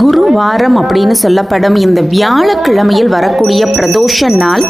குருவாரம் அப்படின்னு சொல்லப்படும் இந்த வியாழக்கிழமையில் வரக்கூடிய பிரதோஷ நாள்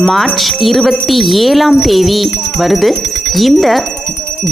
மார்ச் இருபத்தி ஏழாம் தேதி வருது. இந்த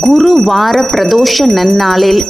குருவார பிரதோஷ நன்னாளில்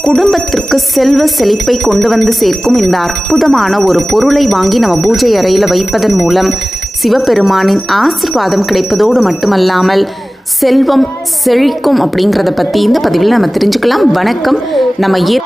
குடும்பத்திற்கு செல்வ செழிப்பை கொண்டு வந்து சேர்க்கும் இந்த அற்புதமான ஒரு பொருளை வாங்கி நம்ம பூஜை அறையில் வைப்பதன் மூலம் சிவபெருமானின் ஆசிர்வாதம் கிடைப்பதோடு மட்டுமல்லாமல் செல்வம் செழிக்கும் அப்படிங்கிறத பற்றி இந்த பதிவில் நம்ம தெரிஞ்சுக்கலாம். வணக்கம். நம்ம ஏ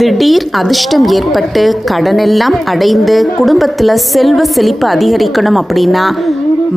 திடீர் அதிர்ஷ்டம் ஏற்பட்டு கடனெல்லாம் அடைந்து குடும்பத்தில் செல்வ செழிப்பு அதிகரிக்கணும் அப்படின்னா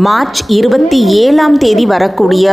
மார்ச் இருபத்தி ஏழாம் தேதி வரக்கூடிய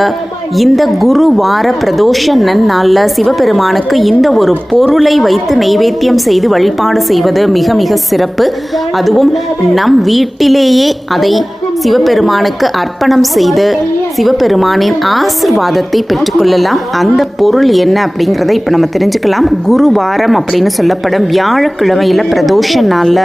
இந்த குரு வார பிரதோஷ நன்னாளில் சிவபெருமானுக்கு இந்த ஒரு பொருளை வைத்து நைவேத்தியம் செய்து வழிபாடு செய்வது மிக மிக சிறப்பு. அதுவும் நம் வீட்டிலேயே அதை சிவபெருமானுக்கு அர்ப்பணம் செய்து சிவபெருமானின் ஆசிர்வாதத்தை பெற்றுக்கொள்ளலாம். அந்த பொருள் என்ன அப்படிங்கிறத இப்போ நம்ம தெரிஞ்சுக்கலாம். குருவாரம் அப்படின்னு சொல்லப்படும் வியாழக்கிழமையில் பிரதோஷ நாளில்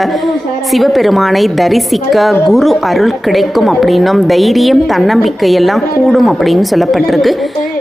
சிவபெருமானை தரிசிக்க குரு அருள் கிடைக்கும் அப்படின்னும் தைரியம் தன்னம்பிக்கையெல்லாம் கூடும் அப்படின்னு சொல்லப்பட்டிருக்கு.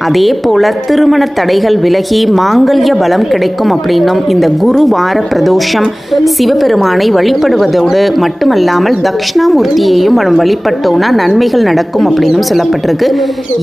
அதே போல திருமண தடைகள் விலகி மாங்கல்ய பலம் கிடைக்கும் அப்படின்னும் இந்த குரு வார பிரதோஷம் சிவபெருமானை வழிபடுவதோடு மட்டுமல்லாமல் தக்ஷணாமூர்த்தியையும் நம்ம வழிபட்டோம்னா நன்மைகள் நடக்கும் அப்படின்னும் சொல்லப்பட்டிருக்கு.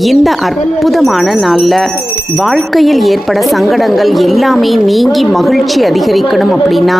இந்த அற்புதமான நாளில் வாழ்க்கையில் ஏற்பட சங்கடங்கள் எல்லாமே நீங்கி மகிழ்ச்சி அதிகரிக்கணும் அப்படின்னா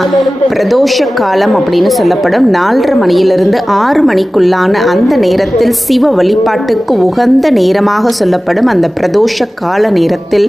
பிரதோஷ காலம் அப்படின்னு சொல்லப்படும் நாலரை மணியிலிருந்து ஆறு மணிக்குள்ளான அந்த நேரத்தில் சிவ வழிபாட்டுக்கு உகந்த நேரமாக சொல்லப்படும் அந்த பிரதோஷ கால நேரத்தில்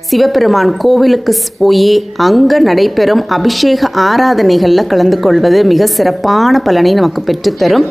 சிவபெருமான் கோவிலுக்கு போய் அங்கே நடைபெறும் அபிஷேக ஆராதனைகளில் கலந்து கொள்வது மிக சிறப்பான பலனை நமக்கு பெற்றுத்தரும்.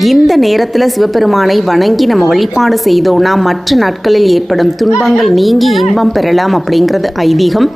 இந்த நேரத்தில் சிவபெருமானை வணங்கி நம்ம வழிபாடு செய்தோம்னா மற்ற நாட்களில் ஏற்படும் துன்பங்கள் நீங்கி இன்பம் பெறலாம் அப்படிங்கிறது ஐதீகம்.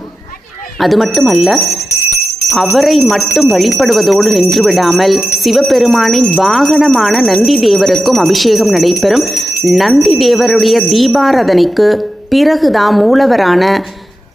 அது மட்டுமல்ல அவரை மட்டும் வழிபடுவதோடு நின்றுவிடாமல் சிவபெருமானின் வாகனமான நந்தி தேவருக்கும் அபிஷேகம் நடைபெறும். நந்தி தேவருடைய தீபாராதனைக்கு பிறகுதான் மூலவரான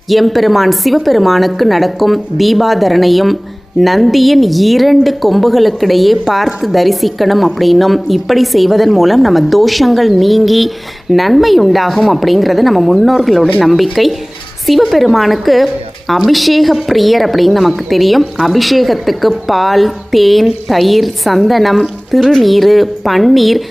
எம்பெருமான் சிவபெருமானுக்கு நடக்கும் தீபாதரணையும் நந்தியின் இரண்டு கொம்புகளுக்கிடையே பார்த்து தரிசிக்கணும் அப்படின்னும். இப்படி செய்வதன் மூலம் நம்ம தோஷங்கள் நீங்கி நன்மை உண்டாகும் அப்படிங்கிறது நம்ம முன்னோர்களோட நம்பிக்கை. சிவபெருமானுக்கு அபிஷேக பிரியர் அப்படின்னு நமக்கு தெரியும். அபிஷேகத்துக்கு பால் தேன் தயிர் சந்தனம் திருநீர் பன்னீர்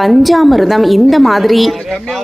பஞ்சாமிர்தம் இந்த மாதிரி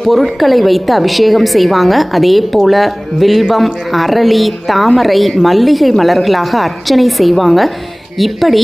பொருட்களை வைத்து அபிஷேகம் செய்வாங்க. அதே போல் வில்வம் அரளி தாமரை மல்லிகை மலர்களாக அர்ச்சனை செய்வாங்க. இப்படி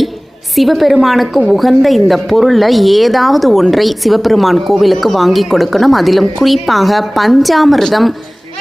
சிவபெருமானுக்கு உகந்த இந்த பொருளில் ஏதாவது ஒன்றை சிவபெருமான் கோவிலுக்கு வாங்கி கொடுக்கணும். அதிலும் குறிப்பாக பஞ்சாமிர்தம்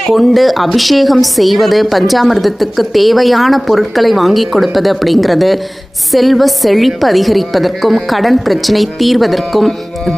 கொண்டு அபிஷேகம் செய்வது பஞ்சாமிர்தத்துக்கு தேவையான பொருட்களை வாங்கி கொடுப்பது அப்படிங்கிறது செல்வ செழிப்பு அதிகரிப்பதற்கும் கடன் பிரச்சனை தீர்வதற்கும்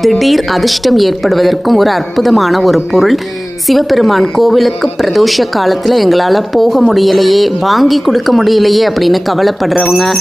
திடீர் அதிர்ஷ்டம் ஏற்படுவதற்கும் ஒரு அற்புதமான ஒரு பொருள். சிவபெருமான் கோவிலுக்கு பிரதோஷ காலத்தில் எங்களால் போக முடியலையே வாங்கி கொடுக்க முடியலையே அப்படின்னு கவலைப்படுறவங்க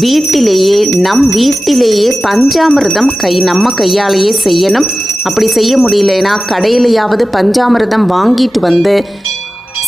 வீட்டிலேயே நம் வீட்டிலேயே பஞ்சாமிர்தம் கை நம்ம கையாலேயே செய்யணும். அப்படி செய்ய முடியலனா கடையிலையாவது பஞ்சாமிர்தம் வாங்கிட்டு வந்து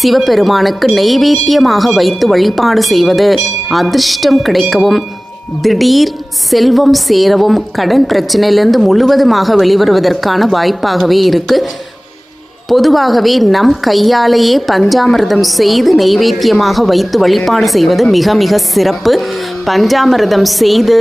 சிவபெருமானுக்கு நைவேத்தியமாக வைத்து வழிபாடு செய்வது அதிர்ஷ்டம் கிடைக்கவும் திடீர் செல்வம் சேரவும் கடன் பிரச்சனையிலிருந்து முழுவதுமாக வெளிவருவதற்கான வாய்ப்பாகவே இருக்குது பொதுவாகவே நம் கையாலேயே பஞ்சாமிர்தம் செய்து நைவேத்தியமாக வைத்து வழிபாடு செய்வது மிக மிக சிறப்பு. பஞ்சாமிர்தம் செய்து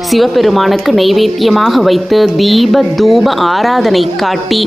சிவபெருமானுக்கு நைவேத்தியமாக வைத்து தீப தூப ஆராதனை காட்டி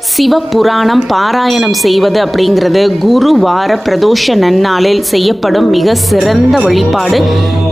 சிவபுராணம் பாராயணம் செய்வது அப்படிங்கிறது குரு வார பிரதோஷ நன்னாளில் செய்யப்படும் மிக சிறந்த வழிபாடு.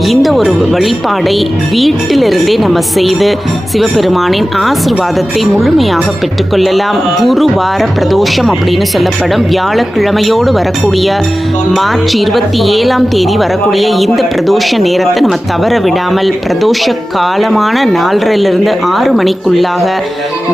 இந்த ஒரு வழிபாடை வீட்டிலிருந்தே நம்ம செய்து சிவபெருமானின் ஆசிர்வாதத்தை முழுமையாக பெற்றுக்கொள்ளலாம் குரு வார பிரதோஷம் அப்படின்னு சொல்லப்படும் வியாழக்கிழமையோடு வரக்கூடிய மார்ச் இருபத்தி ஏழாம் தேதி வரக்கூடிய இந்த பிரதோஷ நேரத்தை நம்ம தவற விடாமல் பிரதோஷ காலமான நாலரிலிருந்து ஆறு மணிக்குள்ளாக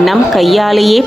நம் கையாலேயே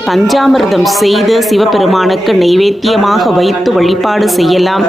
பஞ்சாமிர்தம் செய்து சிவபெருமானுக்கு நைவேத்தியமாக வைத்து வழிபாடு செய்யலாம்.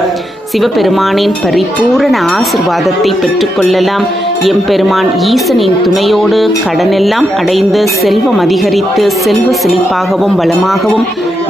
சிவபெருமானின் பரிபூரண ஆசிர்வாதத்தை பெற்றுக்கொள்ளலாம் எம்பெருமான் ஈசனின் துணையோடு கடனெல்லாம் அடைந்து செல்வம் அதிகரித்து செல்வ செழிப்பாகவும் வளமாகவும்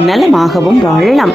நலமாகவும் வாழலாம்.